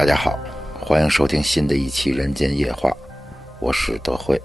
大家好，欢迎收听新的一期《人间夜话》，我是德惠。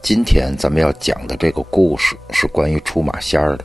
今天咱们要讲的这个故事是关于出马仙儿的。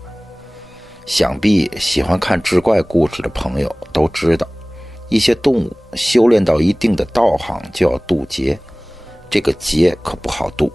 想必喜欢看志怪故事的朋友都知道，一些动物修炼到一定的道行就要渡劫，这个劫可不好渡，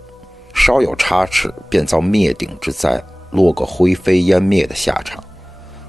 稍有差池便遭灭顶之灾，落个灰飞烟灭的下场，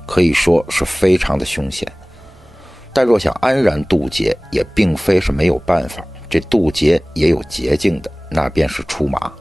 可以说是非常的凶险。但若想安然渡劫，也并非是没有办法。这渡劫也有捷径的，那便是出马。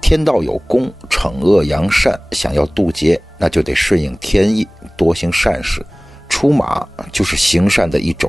天道有公，惩恶扬善。想要渡劫，那就得顺应天意，多行善事。出马就是行善的一种。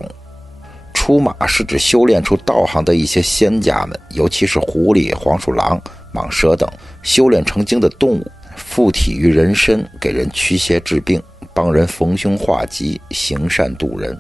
出马是指修炼出道行的一些仙家们，尤其是狐狸、黄鼠狼、蟒蛇等修炼成精的动物，附体于人身，给人驱邪治病。帮人逢凶化吉，行善渡人。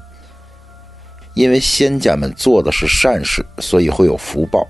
因为仙家们做的是善事，所以会有福报，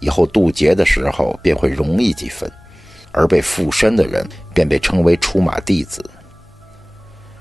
以后渡劫的时候便会容易几分。而被附身的人便被称为出马弟子。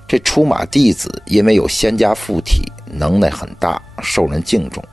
这出马弟子因为有仙家附体，能耐很大，受人敬重，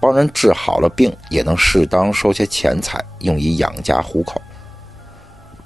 帮人治好了病，也能适当收些钱财，用以养家糊口。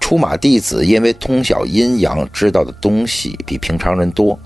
出马弟子因为通晓阴阳，知道的东西比平常人多，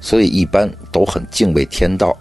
所以一般都很敬畏天道，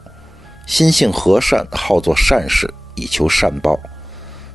心性和善，好做善事以求善报。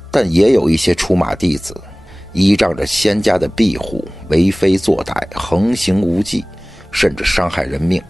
但也有一些出马弟子，依仗着仙家的庇护，为非作歹，横行无忌，甚至伤害人命。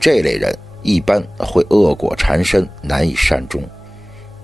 这类人一般会恶果缠身，难以善终。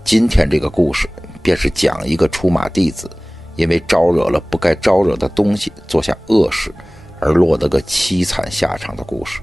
今天这个故事便是讲一个出马弟子。因为招惹了不该招惹的东西，做下恶事，而落得个凄惨下场的故事。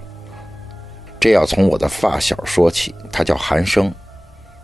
这要从我的发小说起，他叫韩生。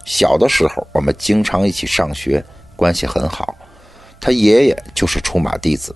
小的时候，我们经常一起上学，关系很好。他爷爷就是出马弟子，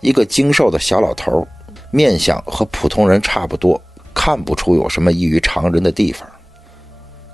一个精瘦的小老头，面相和普通人差不多，看不出有什么异于常人的地方。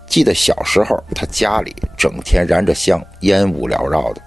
记得小时候，他家里整天燃着香，烟雾缭绕的。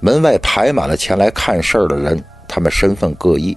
门外排满了前来看事儿的人，他们身份各异，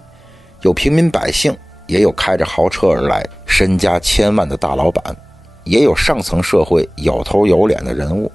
有平民百姓，也有开着豪车而来、身家千万的大老板，也有上层社会有头有脸的人物，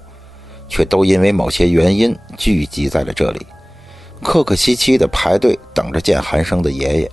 却都因为某些原因聚集在了这里，客客气气地排队等着见韩生的爷爷。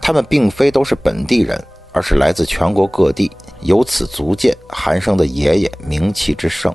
他们并非都是本地人，而是来自全国各地，由此足见韩生的爷爷名气之盛。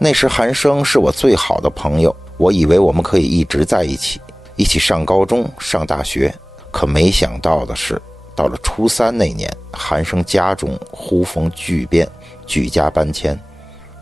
那时韩生是我最好的朋友，我以为我们可以一直在一起，一起上高中、上大学。可没想到的是，到了初三那年，韩生家中忽逢巨变，举家搬迁。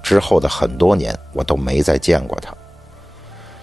之后的很多年，我都没再见过他。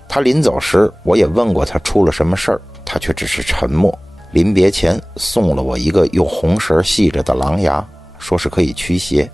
他临走时，我也问过他出了什么事儿，他却只是沉默。临别前，送了我一个用红绳系着的狼牙，说是可以驱邪。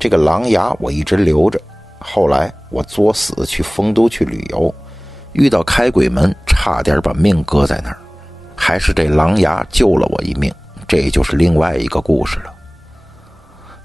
这个狼牙我一直留着。后来我作死去丰都去旅游，遇到开鬼门，差点把命搁在那儿，还是这狼牙救了我一命。这就是另外一个故事了。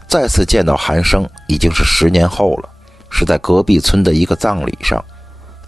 再次见到韩生已经是十年后了，是在隔壁村的一个葬礼上，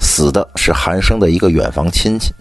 死的是韩生的一个远房亲戚。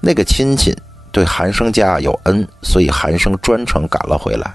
那个亲戚对韩生家有恩，所以韩生专程赶了回来。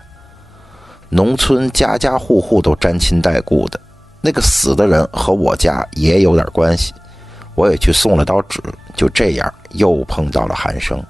农村家家户户都沾亲带故的。那个死的人和我家也有点关系，我也去送了刀纸，就这样又碰到了韩生。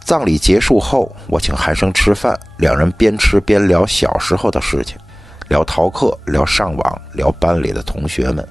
葬礼结束后，我请韩生吃饭，两人边吃边聊小时候的事情，聊逃课，聊上网，聊班里的同学们，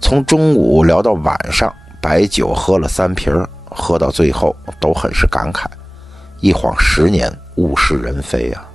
从中午聊到晚上，白酒喝了三瓶喝到最后都很是感慨，一晃十年，物是人非啊。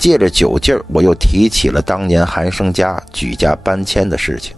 借着酒劲儿，我又提起了当年韩生家举家搬迁的事情。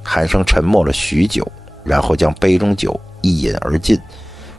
韩生沉默了许久，然后将杯中酒一饮而尽，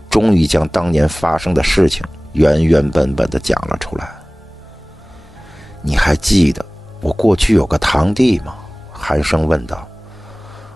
终于将当年发生的事情原原本本的讲了出来。你还记得我过去有个堂弟吗？韩生问道。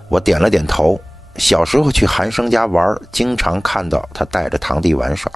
我点了点头。小时候去韩生家玩，经常看到他带着堂弟玩耍。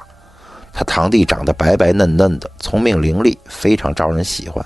他堂弟长得白白嫩嫩的，聪明伶俐，非常招人喜欢。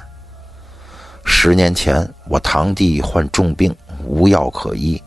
十年前，我堂弟患重病，无药可医。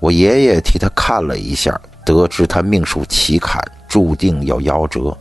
我爷爷替他看了一下，得知他命数奇坎，注定要夭折。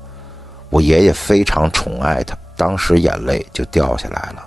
我爷爷非常宠爱他，当时眼泪就掉下来了，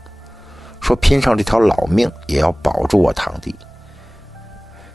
说拼上这条老命也要保住我堂弟。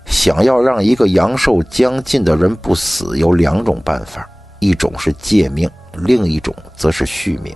想要让一个阳寿将尽的人不死，有两种办法：一种是借命，另一种则是续命。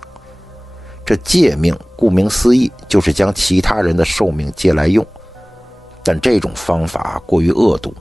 这借命，顾名思义，就是将其他人的寿命借来用。但这种方法过于恶毒，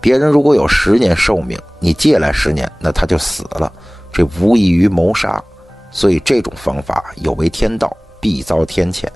别人如果有十年寿命，你借来十年，那他就死了，这无异于谋杀。所以这种方法有违天道，必遭天谴，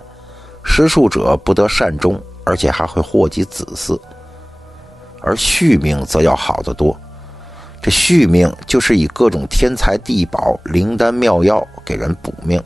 施术者不得善终，而且还会祸及子嗣。而续命则要好得多，这续命就是以各种天材地宝、灵丹妙药给人补命。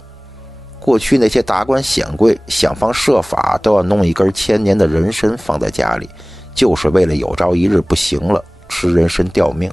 过去那些达官显贵想方设法都要弄一根千年的人参放在家里，就是为了有朝一日不行了吃人参吊命。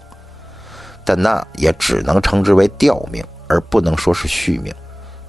但那也只能称之为吊命，而不能说是续命。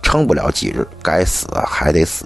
撑不了几日，该死还得死。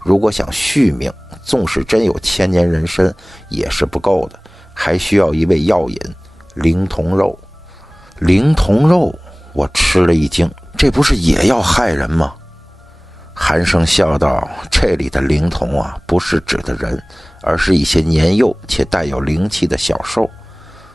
如果想续命，纵使真有千年人参也是不够的，还需要一味药引——灵童肉。灵童肉，我吃了一惊，这不是也要害人吗？寒生笑道：“这里的灵童啊，不是指的人，而是一些年幼且带有灵气的小兽。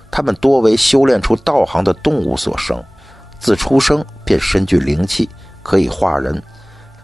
它们多为修炼出道行的动物所生，自出生便身具灵气，可以化人，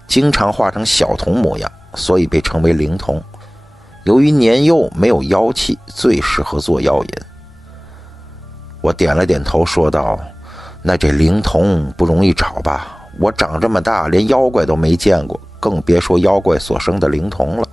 经常化成小童模样，所以被称为灵童。由于年幼没有妖气，最适合做药引。”我点了点头，说道：“那这灵童不容易找吧？”我长这么大，连妖怪都没见过，更别说妖怪所生的灵童了。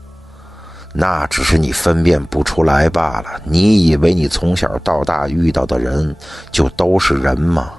那只是你分辨不出来罢了。你以为你从小到大遇到的人就都是人吗？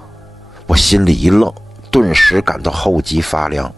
我心里一愣，顿时感到后脊发凉。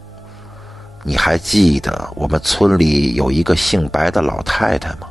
你还记得我们村里有一个姓白的老太太吗？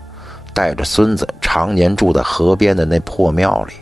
带着孙子常年住在河边的那破庙里。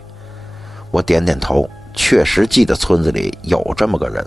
我点点头，确实记得村子里有这么个人。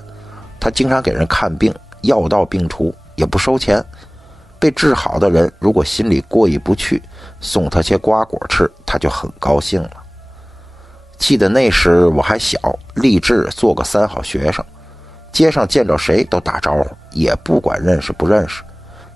他经常给人看病，药到病除，也不收钱。被治好的人如果心里过意不去，送他些瓜果吃，他就很高兴了。记得那时我还小，立志做个三好学生，街上见着谁都打招呼，也不管认识不认识。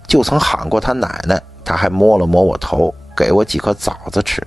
就曾喊过他奶奶，他还摸了摸我头，给我几颗枣子吃。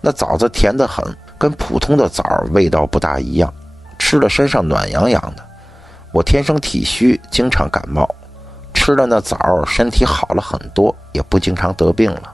那枣子甜得很，跟普通的枣味道不大一样，吃了身上暖洋洋的。我天生体虚，经常感冒，吃了那枣，身体好了很多，也不经常得病了。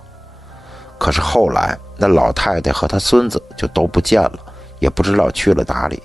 可是后来，那老太太和她孙子就都不见了，也不知道去了哪里。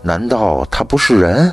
难道他不是人？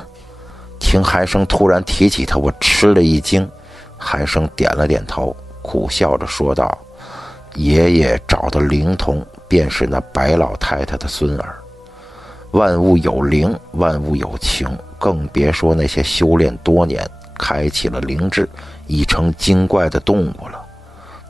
听韩生突然提起他，我吃了一惊。韩生点了点头，苦笑着说道：“爷爷找的灵童，便是那白老太太的孙儿。万物有灵，万物有情。”更别说那些修炼多年、开启了灵智、已成精怪的动物了。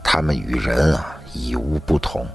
他们与人啊已无不同。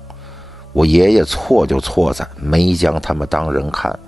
我爷爷错就错在没将他们当人看，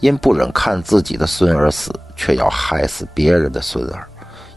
因不忍看自己的孙儿死，却要害死别人的孙儿，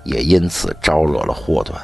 也因此招惹了祸端。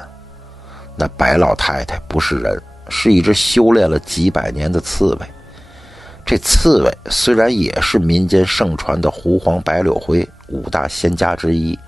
那白老太太不是人，是一只修炼了几百年的刺猬。这刺猬虽然也是民间盛传的狐黄白柳灰五大仙家之一，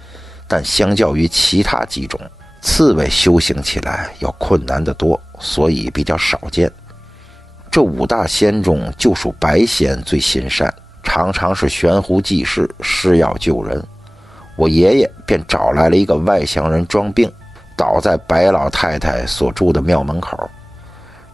但相较于其他几种，刺猬修行起来要困难得多，所以比较少见。这五大仙中，就属白仙最心善，常常是悬壶济世，施药救人。我爷爷便找来了一个外乡人装病，倒在白老太太所住的庙门口。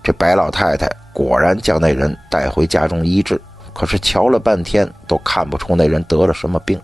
这白老太太。果然将那人带回家中医治，可是瞧了半天都看不出那人得了什么病，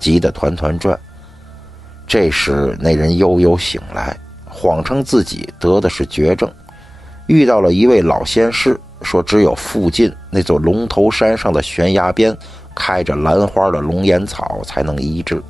急得团团转。这时那人悠悠醒来，谎称自己得的是绝症，遇到了一位老仙师，说只有附近那座龙头山上的悬崖边开着兰花的龙眼草才能医治。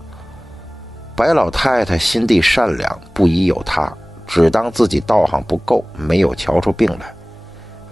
白老太太心地善良，不疑有他，只当自己道行不够，没有瞧出病来。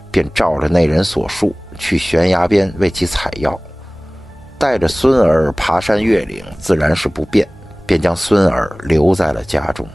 便照着那人所述去悬崖边为其采药，带着孙儿爬山越岭，自然是不便，便将孙儿留在了家中。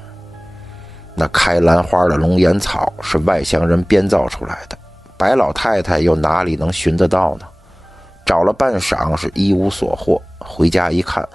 那开兰花的龙眼草是外乡人编造出来的，白老太太又哪里能寻得到呢？找了半晌是一无所获，回家一看，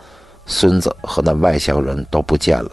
孙子和那外乡人都不见了，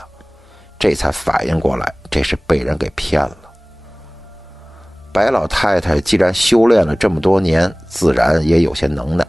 这才反应过来，这是被人给骗了。白老太太既然修炼了这么多年，自然也有些能耐，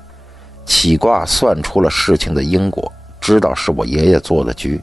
起卦算出了事情的因果，知道是我爷爷做的局，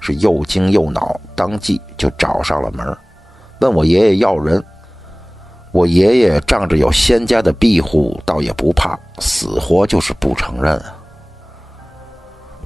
是又惊又恼，当即就找上了门，问我爷爷要人。我爷爷仗着有仙家的庇护，倒也不怕，死活就是不承认。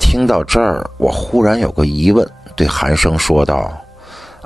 听到这儿，我忽然有个疑问，对寒生说道：“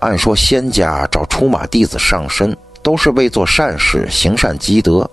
按说仙家找出马弟子上身，都是为做善事、行善积德。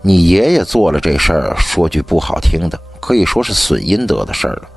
你爷爷做了这事儿，说句不好听的，可以说是损阴德的事儿了。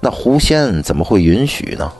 那狐仙怎么会允许呢？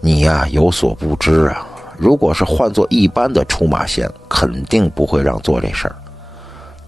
你呀，有所不知啊。”如果是换做一般的出马仙，肯定不会让做这事儿。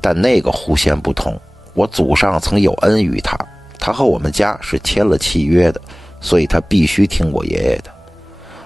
但那个狐仙不同，我祖上曾有恩于他，他和我们家是签了契约的，所以他必须听我爷爷的。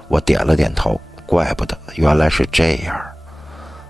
我点了点头，怪不得，原来是这样。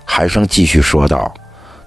韩生继续说道：“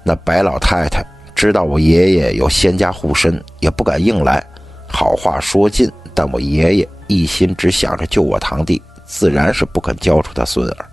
那白老太太知道我爷爷有仙家护身，也不敢硬来，好话说尽。但我爷爷一心只想着救我堂弟。”自然是不肯交出他孙儿。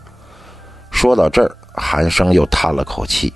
说到这儿，韩生又叹了口气：“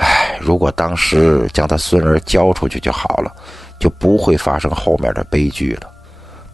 唉，如果当时将他孙儿交出去就好了，就不会发生后面的悲剧了。”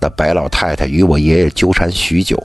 那白老太太与我爷爷纠缠许久，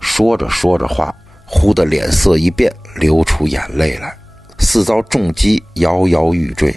说着说着话，忽的脸色一变，流出眼泪来，似遭重击，摇摇欲坠。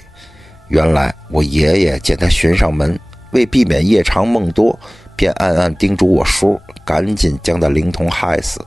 原来我爷爷见他寻上门，为避免夜长梦多。便暗暗叮嘱我叔，赶紧将那灵童害死，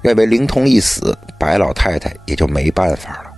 认为灵童一死，白老太太也就没办法了。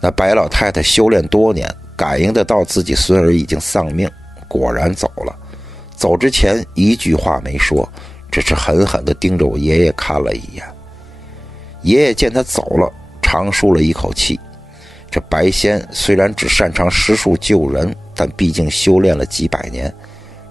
那白老太太修炼多年，感应得到自己孙儿已经丧命，果然走了。走之前一句话没说，只是狠狠地盯着我爷爷看了一眼。爷爷见他走了，长舒了一口气。这白仙虽然只擅长施术救人，但毕竟修炼了几百年。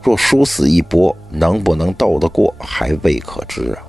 若殊死一搏，能不能斗得过，还未可知啊！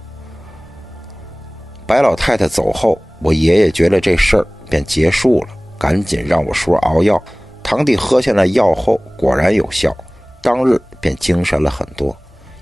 白老太太走后，我爷爷觉得这事儿便结束了，赶紧让我叔熬药。堂弟喝下了药后，果然有效，当日便精神了很多，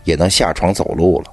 也能下床走路了。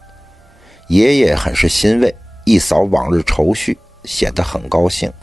爷爷很是欣慰，一扫往日愁绪，显得很高兴。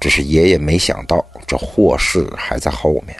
只是爷爷没想到，这祸事还在后面。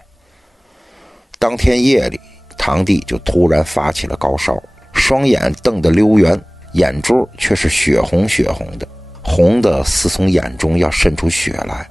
当天夜里。堂弟就突然发起了高烧，双眼瞪得溜圆，眼珠却是血红血红的，红的似从眼中要渗出血来。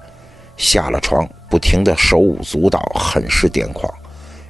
下了床，不停的手舞足蹈，很是癫狂，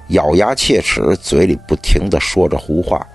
咬牙切齿，嘴里不停的说着胡话，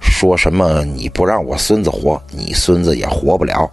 说什么你不让我孙子活，你孙子也活不了。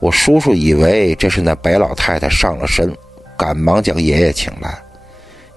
我叔叔以为这是那白老太太上了身，赶忙将爷爷请来。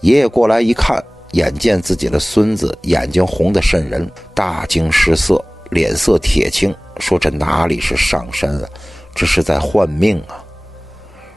爷爷过来一看。眼见自己的孙子眼睛红得渗人，大惊失色，脸色铁青，说：“这哪里是上身啊，这是在换命啊！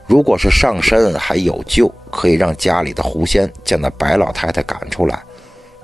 如果是上身还有救，可以让家里的狐仙将那白老太太赶出来；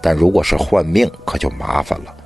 但如果是换命，可就麻烦了。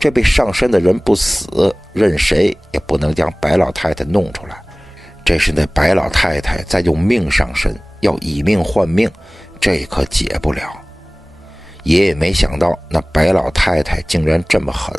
这被上身的人不死，任谁也不能将白老太太弄出来。这是那白老太太在用命上身，要以命换命，这可解不了。”爷爷没想到，那白老太太竟然这么狠，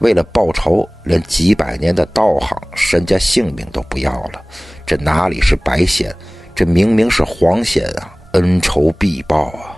为了报仇，连几百年的道行、身家性命都不要了。这哪里是白仙，这明明是黄仙啊！恩仇必报啊！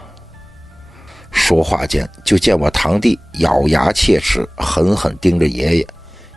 说话间，就见我堂弟咬牙切齿，狠狠盯着爷爷，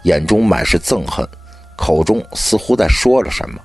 眼中满是憎恨，口中似乎在说着什么。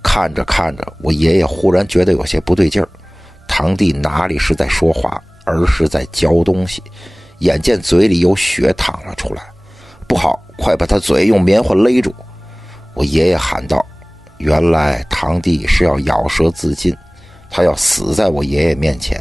看着看着，我爷爷忽然觉得有些不对劲儿，堂弟哪里是在说话？而是在嚼东西，眼见嘴里有血淌了出来，不好，快把他嘴用棉花勒住！我爷爷喊道：“原来堂弟是要咬舌自尽，他要死在我爷爷面前。”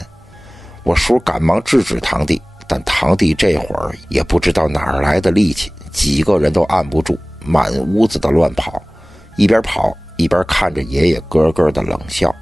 我叔赶忙制止堂弟，但堂弟这会儿也不知道哪儿来的力气，几个人都按不住，满屋子的乱跑，一边跑一边看着爷爷咯咯的冷笑。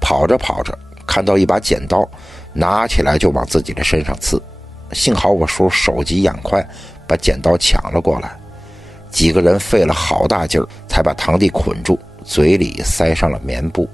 跑着跑着，看到一把剪刀。拿起来就往自己的身上刺，幸好我叔手疾眼快，把剪刀抢了过来。几个人费了好大劲儿，才把堂弟捆住，嘴里塞上了棉布。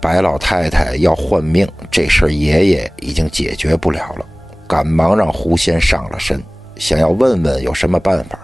白老太太要换命，这事儿爷爷已经解决不了了，赶忙让狐仙上了身，想要问问有什么办法。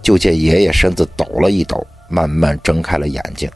就见爷爷身子抖了一抖，慢慢睁开了眼睛，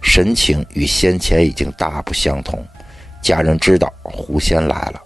神情与先前已经大不相同。家人知道狐仙来了，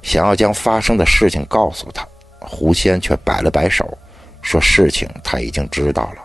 想要将发生的事情告诉他，狐仙却摆了摆手，说事情他已经知道了，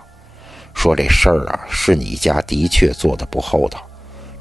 说这事儿啊是你家的确做的不厚道。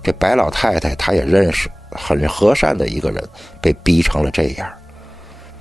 这白老太太，她也认识，很和善的一个人，被逼成了这样。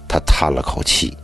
他叹了口气：“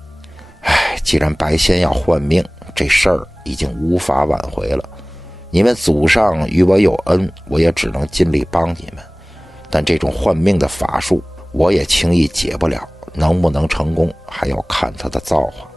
唉，既然白仙要换命，这事儿已经无法挽回了。你们祖上与我有恩，我也只能尽力帮你们。但这种换命的法术，我也轻易解不了。能不能成功，还要看他的造化。”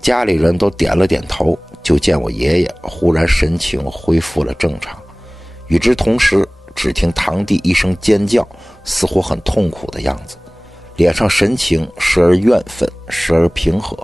家里人都点了点头，就见我爷爷忽然神情恢复了正常。与之同时，只听堂弟一声尖叫，似乎很痛苦的样子，脸上神情时而怨愤，时而平和，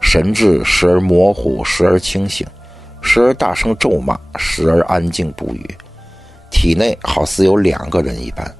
神志时而模糊，时而清醒，时而大声咒骂，时而安静不语，体内好似有两个人一般。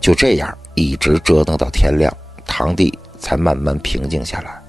就这样一直折腾到天亮，堂弟才慢慢平静下来。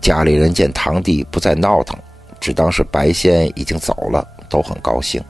家里人见堂弟不再闹腾，只当是白仙已经走了，都很高兴。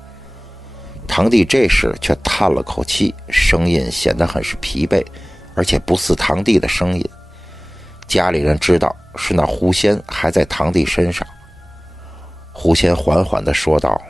堂弟这时却叹了口气，声音显得很是疲惫，而且不似堂弟的声音。家里人知道是那狐仙还在堂弟身上。狐仙缓缓地说道：“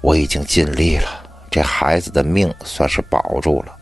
我已经尽力了，这孩子的命算是保住了。”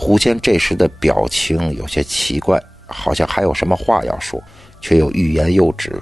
狐仙这时的表情有些奇怪，好像还有什么话要说，却又欲言又止，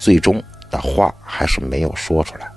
最终那话还是没有说出来。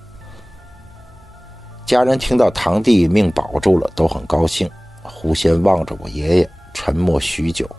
家人听到堂弟命保住了，都很高兴。狐仙望着我爷爷，沉默许久，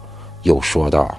又说道：“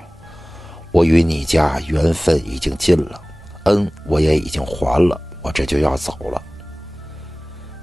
我与你家缘分已经尽了，恩我也已经还了，我这就要走了。”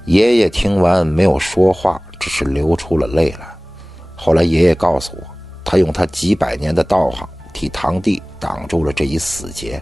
爷爷听完没有说话，只是流出了泪来。后来爷爷告诉我，他用他几百年的道行替堂弟挡住了这一死劫，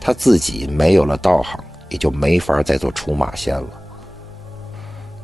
他自己没有了道行，也就没法再做出马仙了。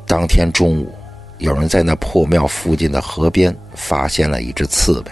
当天中午，有人在那破庙附近的河边发现了一只刺猬。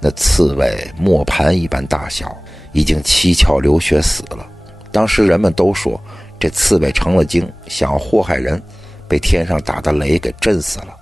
那刺猬磨盘一般大小，已经七窍流血死了。当时人们都说，这刺猬成了精，想要祸害人，被天上打的雷给震死了。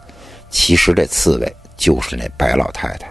其实这刺猬就是那白老太太。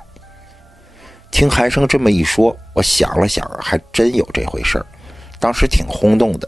听韩生这么一说，我想了想，还真有这回事儿。当时挺轰动的，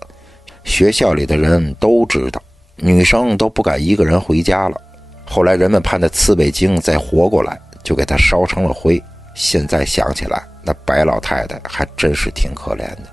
学校里的人都知道。女生都不敢一个人回家了。后来人们怕那刺猬精再活过来，就给它烧成了灰。现在想起来，那白老太太还真是挺可怜的。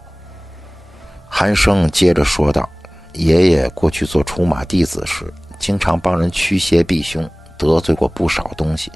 韩生接着说道：“爷爷过去做出马弟子时，经常帮人驱邪避凶，得罪过不少东西。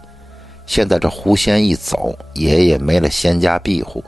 现在这狐仙一走，爷爷没了仙家庇护，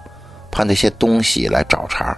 怕那些东西来找茬。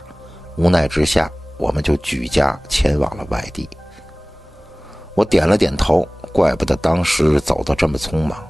无奈之下，我们就举家前往了外地。”我点了点头，怪不得当时走得这么匆忙。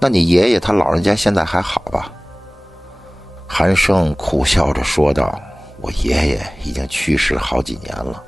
那你爷爷他老人家现在还好吧？韩生苦笑着说道：“我爷爷已经去世好几年了。”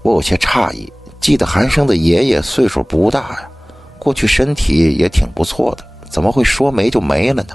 我有些诧异，记得韩生的爷爷岁数不大呀，过去身体也挺不错的，怎么会说没就没了呢？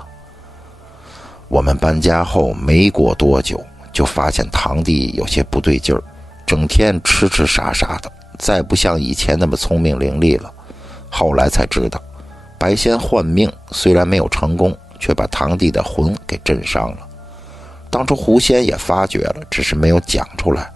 我们搬家后没过多久，就发现堂弟有些不对劲儿，整天痴痴傻傻的。再不像以前那么聪明伶俐了。后来才知道，白仙换命虽然没有成功，却把堂弟的魂给震伤了。当初狐仙也发觉了，只是没有讲出来。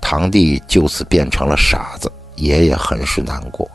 堂弟就此变成了傻子，爷爷很是难过。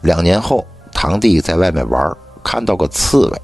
两年后，堂弟在外面玩，看到个刺猬，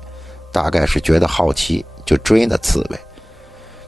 大概是觉得好奇，就追那刺猬，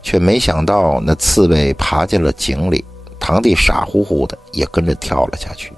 却没想到那刺猬爬进了井里。堂弟傻乎乎的也跟着跳了下去，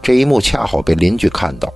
这一幕恰好被邻居看到，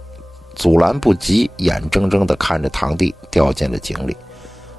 阻拦不及，眼睁睁地看着堂弟掉进了井里，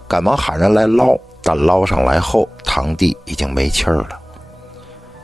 赶忙喊人来捞，但捞上来后，堂弟已经没气儿了。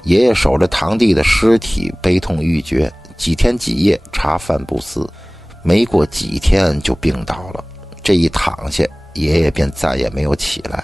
爷爷守着堂弟的尸体，悲痛欲绝，几天几夜茶饭不思，没过几天就病倒了。这一躺下，爷爷便再也没有起来。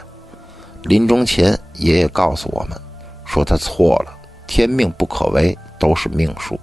临终前，爷爷告诉我们。说他错了，天命不可违，都是命数。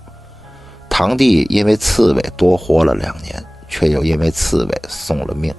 堂弟因为刺猬多活了两年，却又因为刺猬送了命。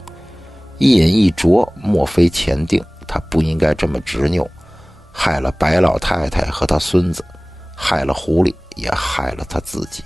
一饮一啄，莫非前定？他不应该这么执拗，害了白老太太和他孙子，害了狐狸，也害了他自己。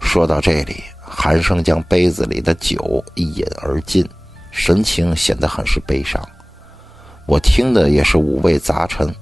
说到这里，韩生将杯子里的酒一饮而尽，神情显得很是悲伤。我听的也是五味杂陈。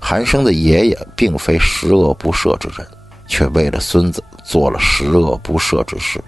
韩生的爷爷并非十恶不赦之人，却为了孙子做了十恶不赦之事，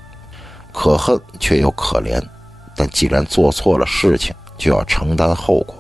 可恨却又可怜。但既然做错了事情，就要承担后果，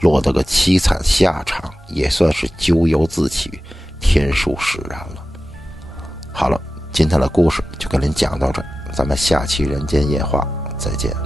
落得个凄惨下场，也算是咎由自取，天数使然了。好了，今天的故事就跟您讲到这，咱们下期《人间夜话》再见。